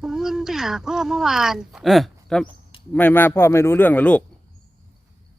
ผมเงินไปหาพ่อเมื่อวาน เออถ้าไม่มาพ่อไม่รู้เรื่องเหรอลูก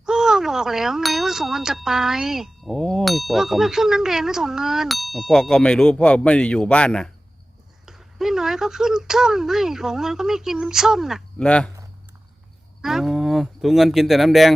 พ่อบอกแล้วไงว่าสองเงินจะไปโอ้ยพ่อพ่อก็ก็ไม่ขึ้นน้ำแดงนะสองเงินพ่อก็ไม่รู้พ่อไม่ได้อยู่บ้านน่ะนี่น้อยก็ขึ้นส้มให้สองเงินก็ไม่กินน้ำส้มน่ะ เหรอคอ๋รับอถุงเงินกินแต่น้ำแดง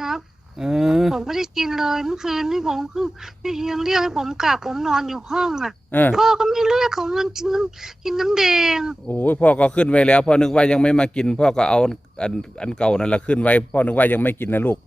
ครับ เออผมไม่ได้กินเลยเมื่อคืนนี่ผมคือพี่เฮียงเรียกให้ผมกลับผมนอนอยู่ห้องอะเออพ่อก็ไม่เรียกของเงินกินน้ำกินน้ำแดงโอ้ยพ่อก็ขึ้นไว้แล้วพ่อนึกว่ายังไม่มากิน พ่อก็เอาอันอันเก่านั่นแหละขึ้นไว้ พ่อนึกว่ายังไม่กินนะลูก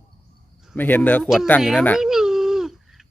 ไม่เห็นเหลือขวดตั้งอยู่นั่นน่ะไม่มี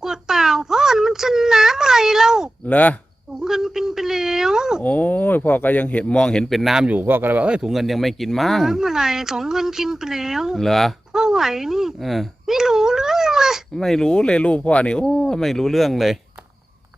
ขวดเปล่าพ่อมันจะน้ำอะไรเล่าเหรอของเงินเป็นไปแล้ว โอ้ ยพ่อก็ยังเห็นมองเห็นเป็นน้ำอยู่พ่อก็เลยว่าเอ้ยถุงเงินยังไม่กินมั้งน้ำอะไรของเงินกินไปแล้วเหรอพ่อไหวนี่เออไม่รู้เรื่องเลยไม่รู้เลยลูกพ่อนี่โอ้ยไม่รู้เรื่องเลย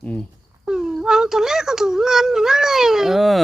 อืมอืมเอาตอนแรกก็ถุงเงินอย่างนั้นเลยเออ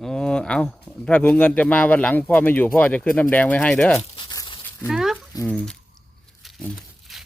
เออเอาถ้าถุงเงินจะมาวันหลัง พ่อไม่อยู่พ่อจะขึ้นน้ำแดงไว้ให้เด้อครับ อืม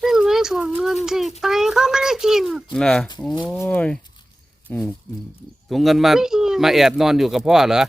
นี่ไงถุงเงินที่ไปก็ไม่ได้กินน่ะโอ้ย อืมอืมถุงเงินมา ไม่เอียงมาแอบนอนอยู่กับพ่อเหรอ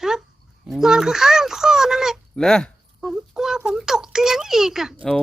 ครับอืมนอนข้างๆพ่อนั่นแหละ เหรอผมกลัวผมตกเตียงอีกอะโอ้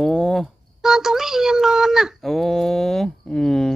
นอนตรงไม่เอียงนอนน่ะ โอ้อืม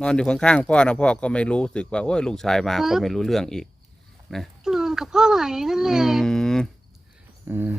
นอนอยู่ข้างๆพ่อนะพ่อก็ไม่รู้สึกว่าโอ้ยลูกชายมาก็ไม่รู้เรื่องอีก นอนกับพ่อไหวนั่นแหอืละมอืม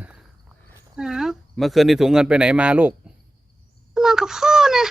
ครับเมื่อคืนนี่ถุงเงินไปไหนมาลูก นอนกับพ่อนะ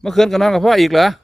เมื่อคืนก็นอนกับพ่ออีกเหรอครับ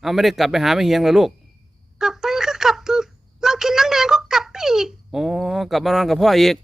เอาไม่ได้กลับไปหาไม่เฮียงเลยลูก กลับไปก็กลับมากินน้ำแดงก็กลับไปอีกโอ้กลับมานอนกับพ่ออีก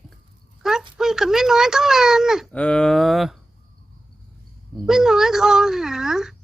ครับคุยกับแม่น้อยทั้งนานน่ะเอออืมแม่น้อยโทรหา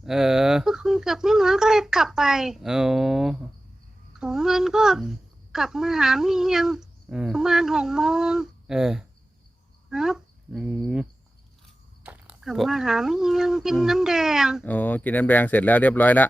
เออก็คุยกับแม่น้อยก็เลยกลับไปเออของเงินก็อืมกลับมาหาแม่เฮียงอืมประมาณหกโมงเออครับอืมกลับมาหาแม่เฮียงกินอืมน้ำแดงโอ้กินน้ำแดงเสร็จแล้วเรียบร้อยละ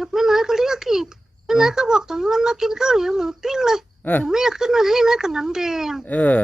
ครับแม่น้อยก็เรียกอีกแม่น้อยก็บอกตรงเงินมากินข้าวเหนียวหมูปิ้งเลยเออ เดี๋ยวแม่ขึ้นมาให้นะกับน้ำแดง เออ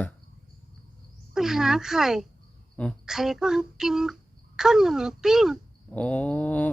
ไปหาไข่อืมไข่ก็กินข้าวเหนียวหมูปิ้งโอ้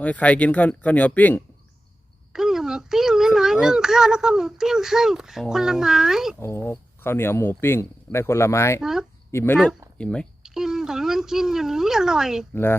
ไอ้ใครกินข้าวข้าวเหนียวปิ้ง ข้าวเหนียวหมูปิ้งน้อยๆเออ นึ่งข้าวแล้วก็หมูปิ้งให้โอ้คนละไม้โอ้ข้าวเหนียวหมูปิ้ง ได้คนละไม้ ครับ อิ่มไหมลูก อิ่มไหมกินของเงินกินอยู่นี้อร่อย เหรอ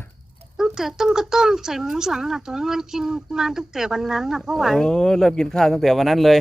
ตั้งแต่ต้มก็ต้มใส่หมูสองน่ะของเงินกินมาตั้งแต่วันนั้นน่ะเพราะไหว โอ้เริ่มกินข้าวตั้งแต่วันนั้นเลย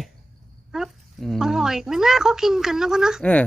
ครับอืมอร่อยไม่น่าเขากินกันนะพ่อนะเออ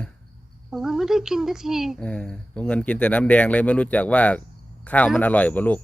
ของเงินไม่ได้กินทันที เออถุงเงินกินแต่น้ำแดงเลยไม่รู้จักว่าข้าวมันอร่อยป่ะลูก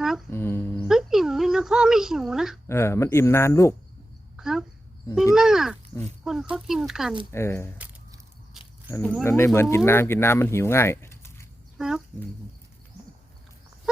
ครับ อืมเฮ้ยอิ่มเลยนะพ่อไม่หิวนะเออ มันอิ่มนานลูกครับอืมไม่น่าอืม คนเขากินกัน เออมันโอ้มันไม่เหมือนกินน้ำกินน้ำมันหิวง่ายครับ อืม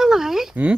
พ่อไหวหืม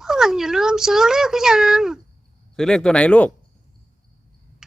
พ่อไหวอย่าลืมซื้อเลขหรือยังซื้อเลขตัวไหนลูก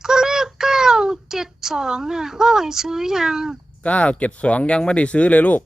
ก็เลขเก้าเจ็ดสองน่ะพ่อไหวซื้อยังเก้าเจ็ดสองยังไม่ได้ซื้อเลยลูก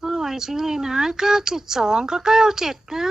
พ่อไหวซื้อเลยนะเก้าเจ็ดสองก็เก้าเจ็ดนะ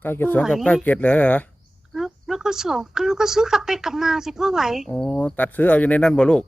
เก้าเจ็ดสองกับไหวเก้าเจ็ดเลยเหรอครับแล้วก็สองแล้วก็ซื้อกลับไปกลับมาสิพ่อไหวโอ้ตัดซื้อเอาอยู่ในนั่นบ่ลูก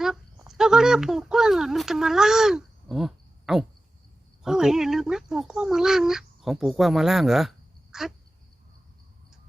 ครับแล้วก็เรียกผูกกว้างอะมันจะมาล่างโอ้เอ้า ขพ่อองไหวปู่อย่าลืมนะผูกกว้างมาล่างนะ ของปู่กว้างมาล่างเหรอ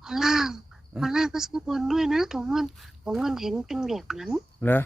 มาล่างอืม มาล่างก็ซื้อบนด้วยนะถุงเงินถุงเงินเห็นเป็นแบบนั้น เหรอ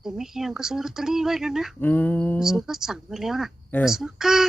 แต่ไม่เฮียงก็ซื้อลอตเตอรี่ไว้แล้วนะอืมซื้อก็สั่งไว้แล้วนะเออซื้อเก้า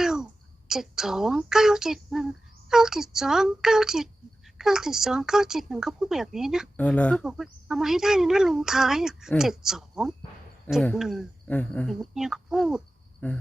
เจ็ดสองเก้าเจ็ดหนึ่งเก้าเจ็ดสองเก้าเจ็ดเก้าเจ็ดสองเก้าเจ็ดหนึ่งก็พูดแบบนี้นะเออเหรอก็บอกว่าเอามาให้ได้เลยนะลงท้ายอะเออเจ็ดสองเอเจ็ดอหนึ่งเออเอออย่างเงี้ยก็พูดเออ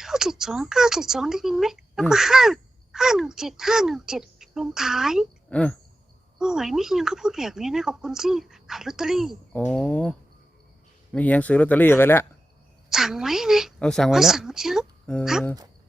เก้าเจ็ดสองเก้าเจ็ดสองได้ยินไหมแล้วก็ห้าห้าหนึ่งเจ็ดห้าหนึ่งเจ็ดลงท้ายเออโอ้ยไม่เฮียงก็พูดแบบนี้นะขอบคุณที่ขายลอตเตอรี่โอ้ไม่เฮียงซื้อลอตเตอรี่ไว้แล้วสั่งไว้ไงเอาสั่งไว้เขาแล้วสั่งเยอะเออครับ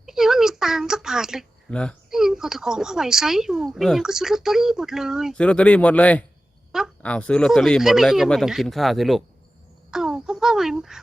ไม่ยังว่ามีตังค์สักบาทเลยเหรอไม่ยังพอตะของพ่อไหวใช้อยู่เอไม่อยังก็ซื้อลอตเตอรี่หมดเลย ซื้อลอตเตอรี่หมดเลยครับอ้าวซื้อลอตเตอรี่หมดเลยให้ก็ไม่ไม่เฮียงต้องกินข้าวสิลูกเอ้าก็พ่อไหว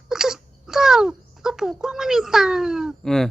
มันจะ ต้องกระปุกก็ไม่มีตังค์อืม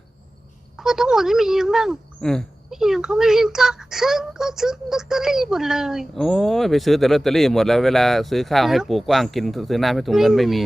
พ่อต้องโอนให้ไม่ยังบ้างอืมไม่ยังเขาไม่เห็นจ้าซื้อก็ซื้อลอตเตอรี่หมดเลยโอ้ยไปซื้อแต่ลอตเตอรี่หมดแล้วเวลาซื้อข้าวให้ปู่กว้างกินซื้อน้ำให้ถุงเงินไม่มี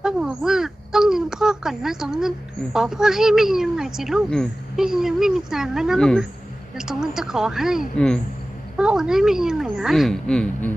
พ่อบอกว่าต้องยืมพ่อก่อนนะตรงเงินอืม ขอพ่อให้ไม่ยังหน่อยสิลูกอืม ไม่ยังไม่มีตังค์แล้วนะอืลูกมนะเดี๋ยวตรงเงินจะขอให้อืม พ่อโอนให้ไม่ยังหน่อยน่อยนะอืมอืมอืม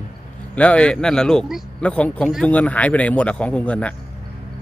แล้วไอ้นั่นล่ะลูก แล้วของของถุงเงินหายไปไหนหมดอะของถุงเงินน่ะ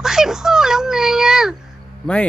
ก็ให้พ่อแล้ว ไงอะ ไม่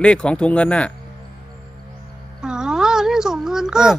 เลขของถุงเงินน่ะ อ๋อเรื่องส่งเงินเอก็อ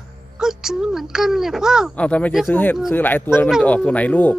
ก็ซื้อเหมือนกันเลยพ่อ เอ้าทำไมจะซื้อให้ซื้อหลายตัวมันจะออกตัวไหนลูก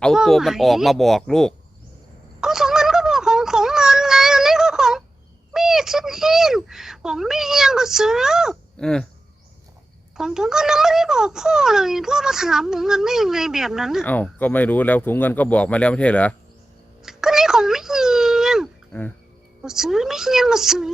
เอาตัวมันออกมาบอกลูก ก็ส่งเงินก็บอกของของเงินไงอันนี้ก็ของมีดชิ้นหินของไม่เฮียงก็ซื้อ เออ ของถุงเงินนั้นไม่ได้บอกพ่อเลยพ่อมาถามถุงเงินได้ยังไงแบบนั้นน่ะเอ้าก็ไม่รู้แล้วถุงเงินก็บอกมาแล้วไม่ใช่เหรอ ก็นี่ของไม่เฮียง เออ ก็ ซื้อไม่เฮียงก็ซื้อ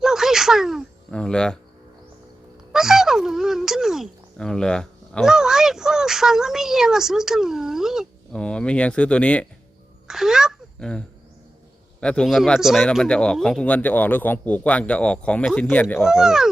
เล่าให้ฟังเอาเหรอไม่ใช่ของถุงเงินใช่ไหมเอาเหรอเอาเล่าให้พ่อฟังว่าไม่เฮียงก็ซื้อถึงนี้อ๋อไม่เฮียงซื้อตัวนี้ ครับเออแล้วถุงเงินว่าตัวไหนแล้วมันจะออกของถุงเงินจะออกหรือของปู่กว้างจะออกของแม่ชิ้นเฮียนจะออกเหรอลูก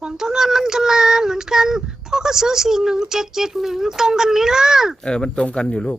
ของถุงเงินมันจะมาเหมือนกันพ่อก็ซื้อสี่หนึ่งเจ็ดเจ็ดหนึ่งตรงกันไหมล่ะเออมันตรงกันอยู่ลูก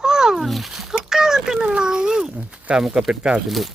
พ่อแล้วก้าว มันเป็นอะไรเออเก้ามันก็เป็นเก้าสิลูก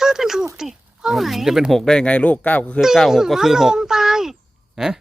ก้าวเป็นหกดิพ่อมันไหนจะเป็นหกได้ไงลูกเก้าก็คือเก้าหกก็คือหกตีหัวลงไปฮะ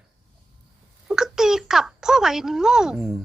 มันก็ตีกลับพ่อไหวหนึ่งโง่อืม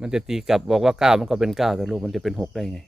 มันจะตีกลับบอกว่าเก้ามันก็เป็นเก้าแต่ลูกมันจะเป็นหกได้ไง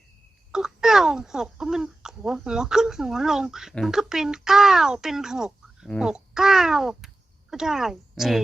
ก็เก้าหกก็มันหัวหัวขึ้นหัวลงเออมันก็เป็นเก้าเป็นหกอืมหกเก้าก็ได้เออสี่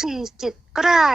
สี่เจ็ดก็ได้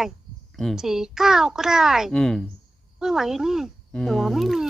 อืมสี่เก้าก็ได้อืมไม่ไหวนี่ อืมหัวไม่มี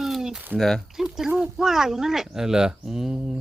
เหรอให้เป็นลูกว่าอยู่นั่นแหละเออเหรออืม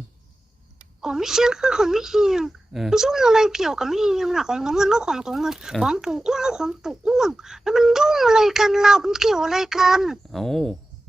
ของไม่เชียงคือของไม่เฮียงเออไม่ยุ่งอะไรเกี่ยวกับไม่เฮียงหรอกของตรงเงินก็ของตรงเงินเออของปู่กุ้งก็ของปู่กุ้งแล้วมันยุ่งอะไรกันเรามันเกี่ยวอะไรกันเอ้า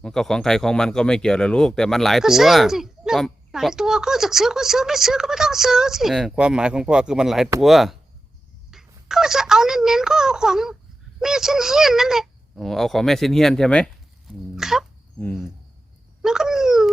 มันก็ของใครของมันก็ไม่เกี่ยวเลยลูก แต่มันหลายก็ตัวใช่สิความหลายตัวก็จะซื้อก็ซื้อไม่ซื้อก็ไม่ต้องซื้อสิเออความหมายของพ่อคือมันหลายตัว ก็จะเอาเน้นๆก็เอาของแม่ฉันเฮียนนั่นแหละโอ้เอาของแม่ซินเฮียนใช่ไหมอืม ครับ อืม แล้วก็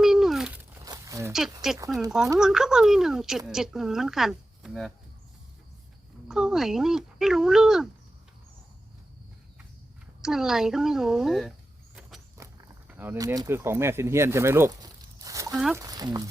มีหนึ่งเออ เจ็ดเจ็ดหนึ่งของทั้งมันก็มีหนึ่งเจ็ดเจ็ดหนึ่งเหมือนกัน นะก็ไหวนี่ไม่รู้เรื่องอะไรก็ไม่รู้เออเอาเน้นๆคือของแม่ซินเฮียนใช่ไหมลูกครับอืม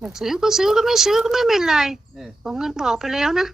อยากซื้อก็ซื้อก็ไม่ซื้อก็ไม่เป็นไรเออผมเงินบอกไปแล้วนะ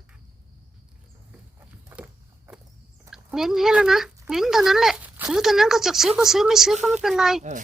เน้นให้แล้วนะเน้นตอนนั้นแหละซื้อตอนนั้นก็จะซื้อก็ซื้อไม่ซื้อก็ไม่เป็นไรเออ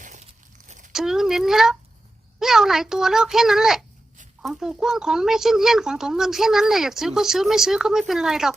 ซื้อเน้นให้แล้วไม่เอาหลายตัวแล้วแค่นั้นแหละ ของปู่กว้างของแม่ชิ้นเฮียนของถุงเงินแค่นั้นแหละอยากซื้อก็ซื้อไม่ซื้อก็ไม่เป็นไรหรอก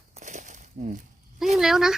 อืมให้แล้วนะ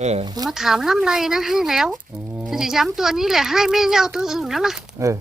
เออมาถามล่ำไรนะให้แล้วโอ้แต่จะย้ำตัวนี้แหละให้ไม่เอาตัวอื่นแล้วล่ะเออ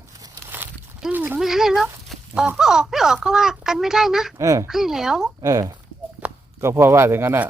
ตัวอื่นไม่ให้แล้ว ออกก็ออกไม่ออกก็ว่ากันไม่ได้นะเออ ให้แล้ว เออ ก็เพราะว่าอย่างนั้นอะ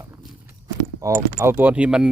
ออกเอาตัวที่มัน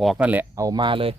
ออกนั่นแหละ เอามาเลย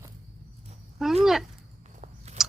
อืมเนี่ย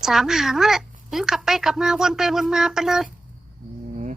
สามหางนั่นแหละหรือกลับไปกลับมาวนไปวนมาไปเลยอืม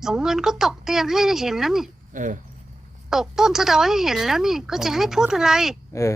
เดี๋ยวเงินก็ตกเตียงให้เห็นแล้วนี่ เออ ตกต้นสะเดาให้เห็นแล้วนี่ ก็จะให้พูดอะไร เออ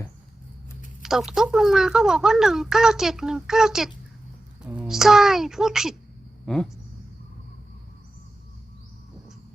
ตกตุ๊กลงมาก็บอกว่าหนึ่งเก้าเจ็ดหนึ่งเก้าเจ็ดอืม ใช่พูดผิดอืม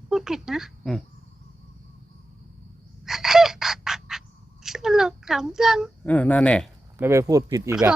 พูดผิดนะอืม ตลกขำจังเออนั่นแน่แล้วไปพูดผิดอีกขอะำ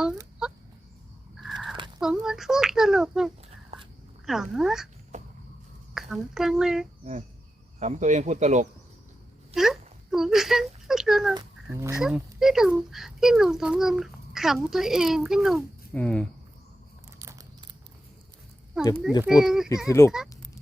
ผมมันพูดตลกเลยขำนะขำจังเลยถามตัวเองพูดตลกผมพูดตลกอืมพี่หนุ่มพี่หนุ่มต้องเงินขำตัวเองพี่หนุ่มอืมขำอย่าตัวอย่าเอพูดงผิดที่ลูก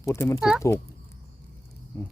พูดให้มันถูกถูก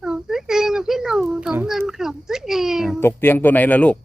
ขำตัวเองอะพี่หนุ่มต้องเงินขำตัวเอๆงอ่าตกเตียงตัวไหนล่ะลูก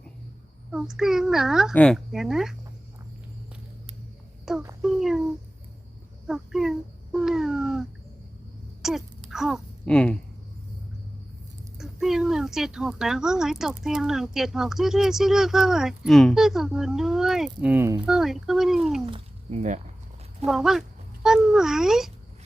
ตกเตียงเหรอเออเดี๋ยวนะตกเตียงตกเตียงหนึ่งเจ็ดหกอืมตกเตียงหนึ่งเจ็ดหกนะพ่อไหวตกเตียงหนึ่งเจ็ดหกเรื่อยๆเรื่อยๆพ่อไหวอืมช่วยตกเงินด้วยอืมพ่อไหวก็ไม่ได้ยินเนี่ยบอกว่าวันไหว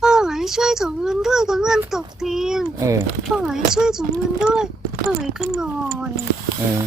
พ่อไหวช่วยตกเงินด้วยตกเงินตกเตียงเออ พ่อไหวช่วยตกเงินด้วยพ่อไหวก็นอนเออ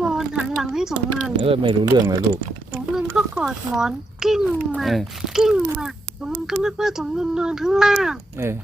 นอนหันหลังให้ตกเงินเออ ไม่รู้เรื่องเลยลูกตกเงินก็กอดหมอนกิ้งมาเออ กิ้งมาตกเงินก็นึกว่าตกเงินนอนข้างล่างเออ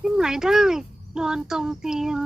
ที่ไหนได้ นอนตรงเตียง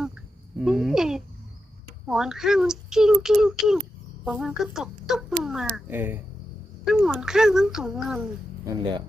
อืนี่มเองหมอนข้างมันกิ้งกิ้งกิ้งตกเงินก็ตกตุ๊บลงมาเออ ทั้งหมอนข้างทั้งตกเงิน นั่นแหละ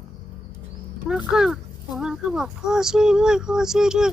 แล้วก็ ตกเงินก็บอกพ่อช่วยด้วย พ่อช่วยด้วย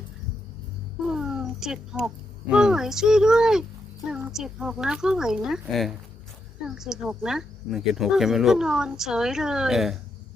หนึ่งเจ็ดหกอืพ่อมไหวช่วยด้วยหนึ่งเจ็ดหกนะพ่อไหวนะเออหนึ่งเจ็ดหกนะหนึ่งเจ็ดหกใช่ไหมลูกนอนเฉยเลยเออ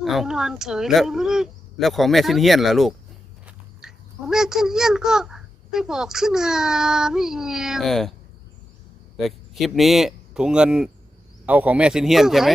เอานอนเฉยแล้เลยวไม่ได้แล้วของแม่สินเฮียนล่ะลูกผมแม่เช่นเฮียนก็ไปบอกที่นาไม่เฮียนเออแต่คลิปนี้ถุงเงินเอาของแม่สินเฮียนใช่ไหม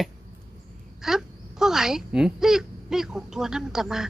ครับพ่อไหวหืมเลขเลขของตัวนั้นมันจะมา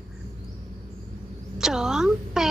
สองแป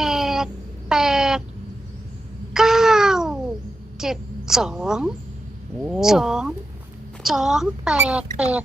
ดแปดเก้าเจ็ดสองโอ้สองสองแปดแปด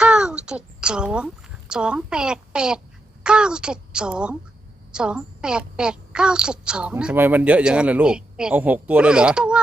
เก้าเจ็ดสองสองแปดแปดเก้าเจ็ดสองสองแปดแปดเก้าเจ็ดสองนะทำไมมันเยอะอย่างนั้นล่ะลูก แปดเอาหกตัวเลยเหรอแปดตัว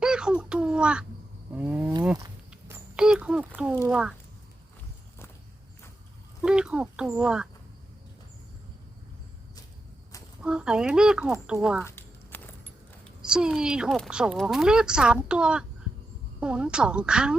เลขของตัวอืมเลขหกตัวเลขหกตัว เมื่อไหร่เลขหกตัว สี่หกสองเลขสามตัวหมุนสองครั้ง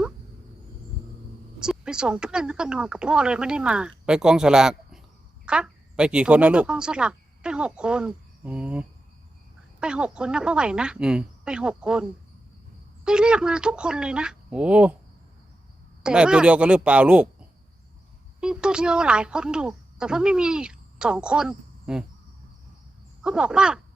ไปส่งเพื่อนแล้วก็นอนกับพ่อเลยไม่ได้มาไปกองสลากครับไปกี่คนนะลูกผมไปกองสลักไปหกคน อืมไปหกคนนะพ่อไหวนะอืมไปหกคนได้เรียกมาทุกคนเลยนะโอ้แต่ได้ว่าตัวเดียวกันหรือเปล่าลูก มีตัวเดียวหลายคนอยู่ แต่ว่าไม่มีสองคนอืม เขาบอกว่า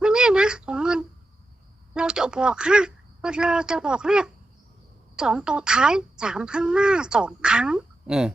ไม่แน่นะสองเงิน เราจะบอกห้าเราจะบอกเรียกสองตัวท้ายสามข้างหน้าสองครั้งเออ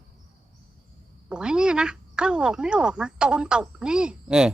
บอกให้แนี่นะก็บอกไม่ออกนะโตนตกนี่ เออ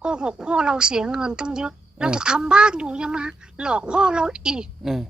โกหกพ่อเราเสียเงินตั้งเยอะ เราอืมจะทำบ้านอยู่ยังมาหลอกพ่อเราอีก เออ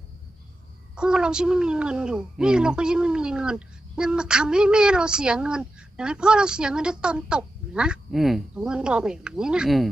พ่อเรายิ่งไม่มีเงินอยู่อืมแม่เราก็ยิ่งไม่มีเงิน ยังมาทำให้แม่เราเสียเงินอย่างให้พ่อเราเสียเงินได้ตอนตกนะอืมเงินบอกแบบนี้นะอืม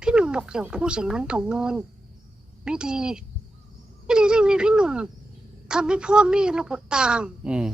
พี่หนุ่มบอกอย่าพูดอย่างนั้นของเงินไม่ดี ไม่ดีได้ไงพี่หนุ่มทำให้พ่อแม่เราปวดตังค์อืม